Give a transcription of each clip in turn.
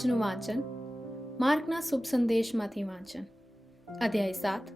આજનું વાંચન માર્કના શુભ સંદેશમાંથી વાંચન. અધ્યાય સાત,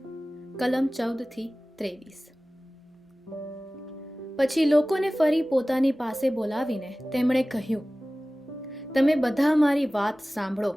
કલમ ચૌદથી ત્રેવીસ. પછી લોકોને ફરી પોતાની પાસે બોલાવીને તેમણે કહ્યું, તમે બધા મારી વાત સાંભળો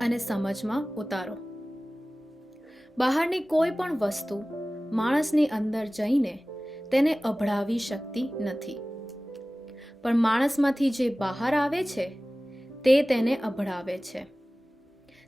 અને સમજમાં ઉતારો. બહારની કોઈ પણ વસ્તુ માણસની અંદર જઈને તેને અભડાવી શકતી નથી. પણ માણસમાંથી જે બહાર આવે છે તે તેને અભડાવે છે.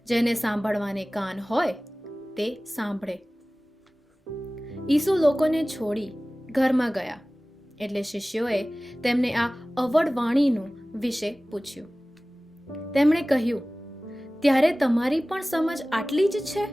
જેને સાંભળવાને કાન હોય, તે સાંભળે. ઈસુ લોકોને છોડી ઘરમાં ગયા. એટલે શિષ્યોએ તેમને આ અવડવાણીનું વિશે પૂછ્યું. તેમણે કહ્યું, ત્યારે તમારી પણ સમજ આટલી જ છે?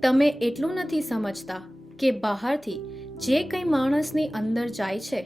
તમે એટલું નથી સમજતા કે બહારથી જે કંઈ માણસની અંદર જાય છે,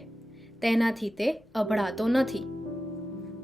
તેનાથી તે અભડાતો નથી.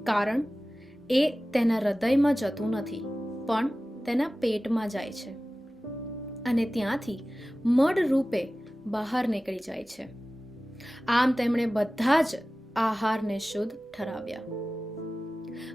કારણ એ તેના હૃદયમાં જતું નથી, પણ તેના પેટમાં જાય છે. અને ત્યાંથી મડ રૂપે બહાર નીકળી જાય છે. આમ તેમણે બધા જ આહારને શુદ્ધ ઠરાવ્યા.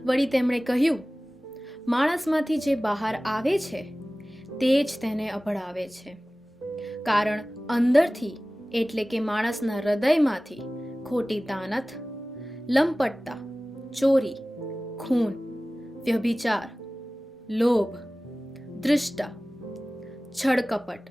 વળી તેમણે કહ્યું, માણસમાંથી જે બહાર આવે છે, તે જ તેને અભડાવે છે. કારણ અંદરથી એટલે કે માણસના હૃદયમાંથી ખોટી તાનથ લંપટતા, ચોરી ખૂન વ્યભિચાર લોભ દૃષ્ટા છળકપટ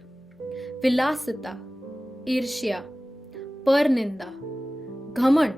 વિલાસતા ઈર્ષ્યા પરનિંદા ઘમંડ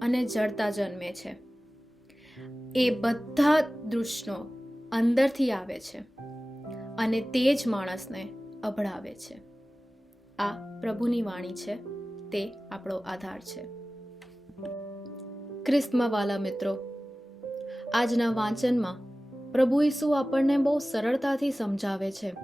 અને જડતા જન્મે છે એ બધા દૃશ્યો અંદરથી આવે છે અને તે જ માણસને અભડાવે છે આ પ્રભુની વાણી છે તે આપણો આધાર છે ક્રિસ્મવાલા મિત્રો આજના વાંચનમાં પ્રભુ ઈસુ આપણને બહુ સરળતાથી સમજાવે છે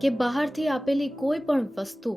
કે બહારથી આપેલી કોઈ પણ વસ્તુ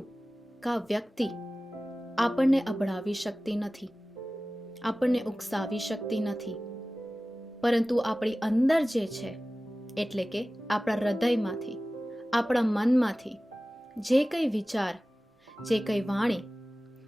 કા વ્યક્તિ આપણને અભડાવી શકતી નથી, આપણને ઉકસાવી શકતી નથી. પરંતુ આપણી અંદર જે છે, એટલે કે આપણા હૃદયમાંથી, આપણા મનમાંથી, જે કંઈ વિચાર, જે કંઈ વાણી,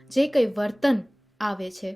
જે કંઈ વર્તન આવે છે,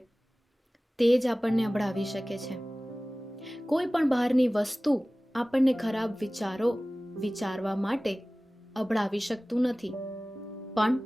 તે જ આપણને અભડાવી શકે છે. કોઈ પણ બહારની વસ્તુ આપણને ખરાબ વિચારો વિચારવા માટે અભડાવી શકતું નથી. પણ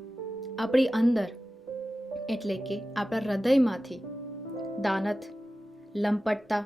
આપણી અંદર, એટલે કે આપણા હૃદયમાંથી, દાનત, લંપટતા,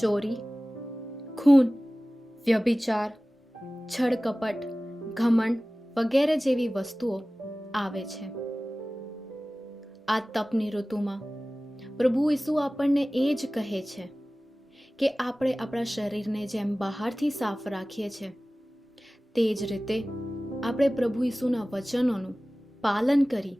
ચોરી, ખૂન, વ્યભિચાર, છળકપટ, ઘમંડ વગેરે જેવી વસ્તુઓ આવે છે. આ તપની ઋતુમાં પ્રભુ ઈસુ આપણને એ જ કહે છે. કે આપણે આપણા શરીરને જેમ બહારથી સાફ રાખીએ છીએ, તે જ રીતે આપણે પ્રભુ ઈસુના વચનોનું પાલન કરી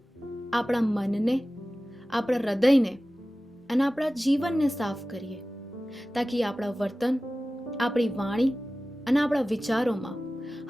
આપણા મનને, આપણા હૃદયને અને આપણા જીવનને સાફ કરીએ, તાકી આપણા વર્તન, આપણી વાણી અને આપણા વિચારોમાં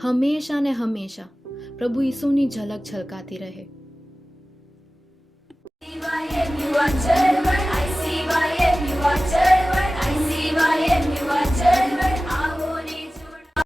હંમેશા ને હંમેશા પ્રભુ ઈસુની ઝલક છલકાતી રહે.